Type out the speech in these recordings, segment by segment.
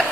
привет!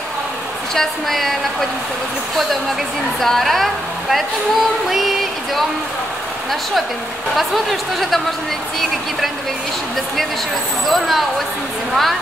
Сейчас мы находимся возле входа в магазин Zara, поэтому мы идем на шопинг. Посмотрим, что же там можно найти, какие трендовые вещи для следующего сезона, осень-зима.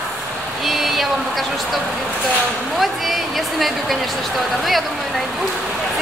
И я вам покажу, что будет э, в моде, если найду, конечно, что-то. Но я думаю, найду.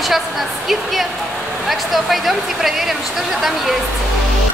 Сейчас у нас скидки, так что пойдемте и проверим, что же там есть.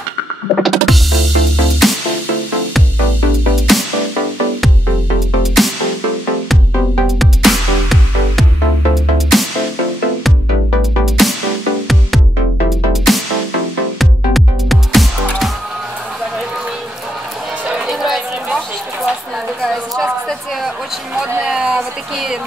Рубашечка классная такая. Сейчас, кстати, очень модные вот такие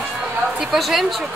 типа жемчуг.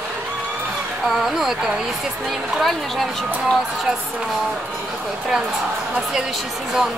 А, ну, это, естественно, не натуральный жемчуг, но сейчас а, такой тренд на следующий сезон.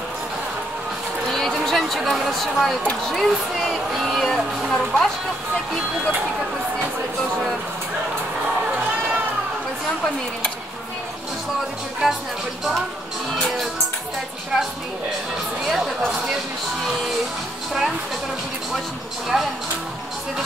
И этим жемчугом расшивают и джинсы, и на рубашках всякие пуговки, как вот здесь тоже. Возьмем померим. Нашла вот такое красное пальто. И,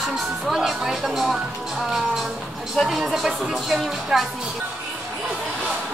следующем сезоне, поэтому э, обязательно запаситесь чем-нибудь красненьким.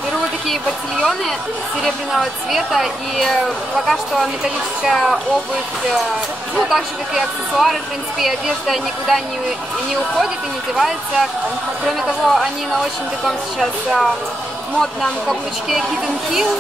Беру вот такие ботильоны серебряного цвета и пока что металлическая обувь, э, ну так же как и аксессуары, в принципе, и одежда никуда не, не уходит и не девается. Кроме того, они на очень таком сейчас э, модном каблучке Hidden Heel.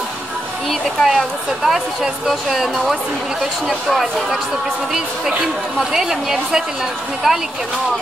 И такая высота сейчас тоже на осень будет очень актуальна. Так что присмотритесь к таким моделям, не обязательно в металлике, но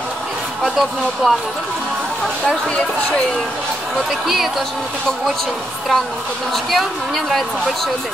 подобного плана. Также есть еще и вот такие, тоже на таком очень странном каблучке, но мне нравятся больше вот эти.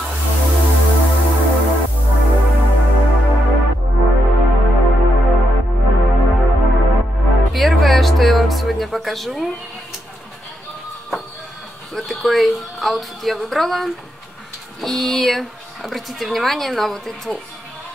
Первое, что я вам сегодня покажу, вот такой outfit я выбрала. И обратите внимание на вот эту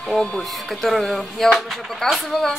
обувь, которую я вам уже показывала.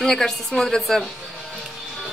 Мне кажется, смотрится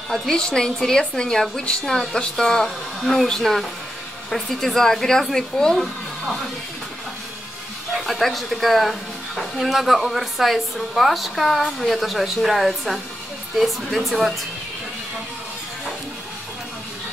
отлично, интересно, необычно. То, что нужно. Простите за грязный пол. А также такая немного оверсайз рубашка. Мне тоже очень нравится. Здесь вот эти вот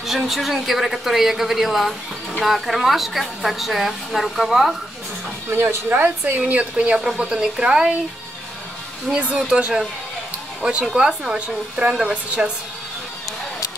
жемчужинки, про которые я говорила, на кармашках, также на рукавах. Мне очень нравится. И у нее такой необработанный край. Внизу тоже очень классно, очень трендово сейчас.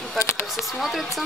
Вот так это все смотрится.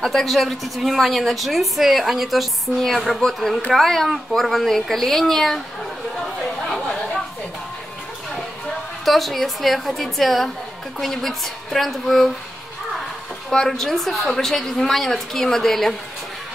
А также обратите внимание на джинсы. Они тоже с необработанным краем, порванные колени. Тоже, если хотите какую-нибудь трендовую пару джинсов, обращайте внимание на такие модели.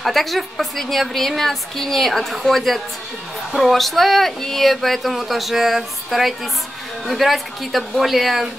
А также в последнее время скини отходят в прошлое, и поэтому тоже старайтесь выбирать какие-то более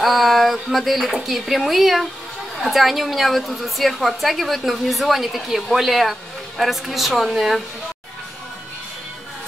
э, модели такие прямые. Хотя они у меня вот тут вот сверху обтягивают, но внизу они такие более расклешенные.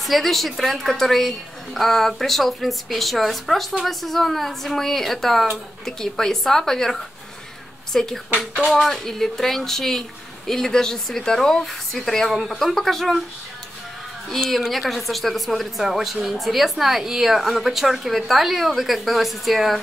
Следующий тренд, который э, пришел, в принципе, еще из прошлого сезона зимы, это такие пояса поверх всяких пальто или тренчей, или даже свитеров. Свитер я вам потом покажу. И мне кажется, что это смотрится очень интересно, и оно подчеркивает талию. Вы как бы носите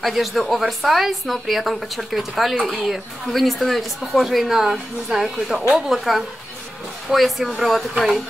одежду оверсайз, но при этом подчеркиваете талию, и вы не становитесь похожей на, не знаю, какое-то облако. Пояс я выбрала такой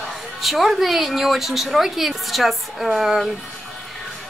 черный, не очень широкий. Сейчас э,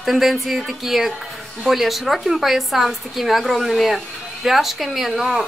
тенденции такие к более широким поясам, с такими огромными пряжками, но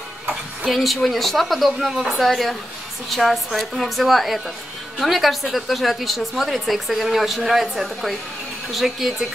я ничего не нашла подобного в Заре сейчас, поэтому взяла этот. Но мне кажется, этот тоже отлично смотрится, и, кстати, мне очень нравится такой жакетик,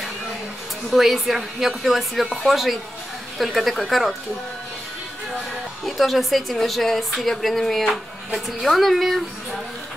блейзер. Я купила себе похожий, только такой короткий. И тоже с этими же серебряными ботильонами,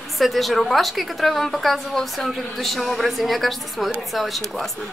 с этой же рубашкой, которую я вам показывала в своем предыдущем образе, мне кажется, смотрится очень классно.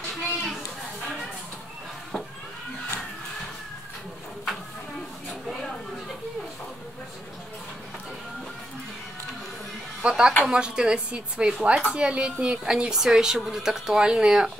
Вот так вы можете носить свои платья летние. Они все еще будут актуальны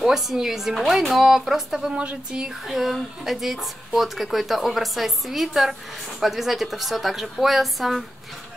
осенью и зимой, но просто вы можете их э, одеть под какой-то оверсайз свитер, подвязать это все также поясом.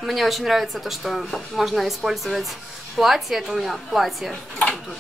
Мне очень нравится то, что можно использовать платье, это у меня платье тут,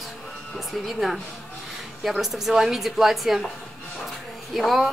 если видно. Я просто взяла миди платье. Его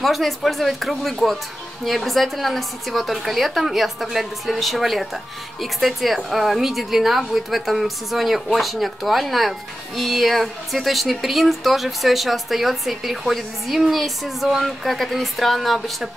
можно использовать круглый год. Не обязательно носить его только летом и оставлять до следующего лета. И, кстати, э, миди длина будет в этом сезоне очень актуальна. И цветочный принт тоже все еще остается и переходит в зимний сезон. Как это ни странно, обычно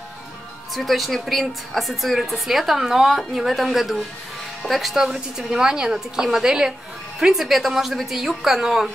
цветочный принт ассоциируется с летом, но не в этом году. Так что обратите внимание на такие модели. В принципе, это может быть и юбка, но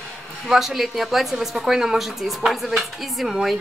ваше летнее платье вы спокойно можете использовать и зимой.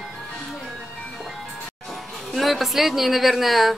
Ну и последний, наверное,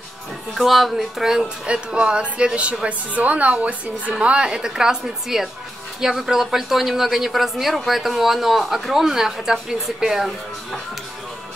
главный тренд этого следующего сезона, осень-зима, это красный цвет. Я выбрала пальто немного не по размеру, поэтому оно огромное, хотя, в принципе,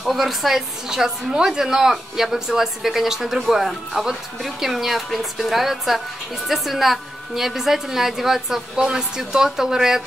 оверсайз сейчас в моде, но я бы взяла себе, конечно, другое. А вот брюки мне, в принципе, нравятся. Естественно, не обязательно одеваться в полностью Total Red.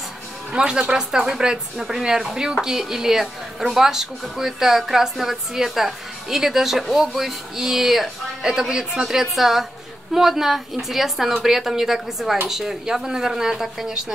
Можно просто выбрать, например, брюки или рубашку какую-то красного цвета, или даже обувь, и это будет смотреться модно, интересно, но при этом не так вызывающе. Я бы, наверное, так, конечно,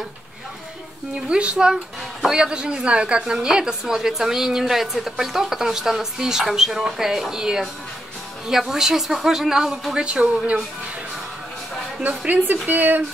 не вышло. Но я даже не знаю, как на мне это смотрится. Мне не нравится это пальто, потому что оно слишком широкое, и я получаюсь похожа на Аллу Пугачеву в нем. Но, в принципе,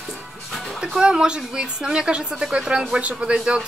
такое может быть. Но мне кажется, такой тренд больше подойдет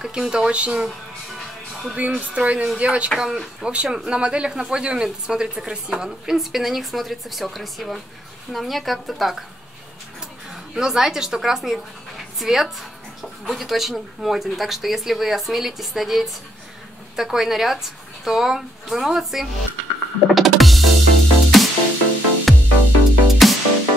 каким-то очень худым, стройным девочкам. В общем, на моделях на подиуме смотрится красиво. Ну, в принципе, на них смотрится все красиво. На мне как-то так. Но знаете, что красный цвет будет очень моден. Так что если вы осмелитесь надеть такой наряд, то вы молодцы.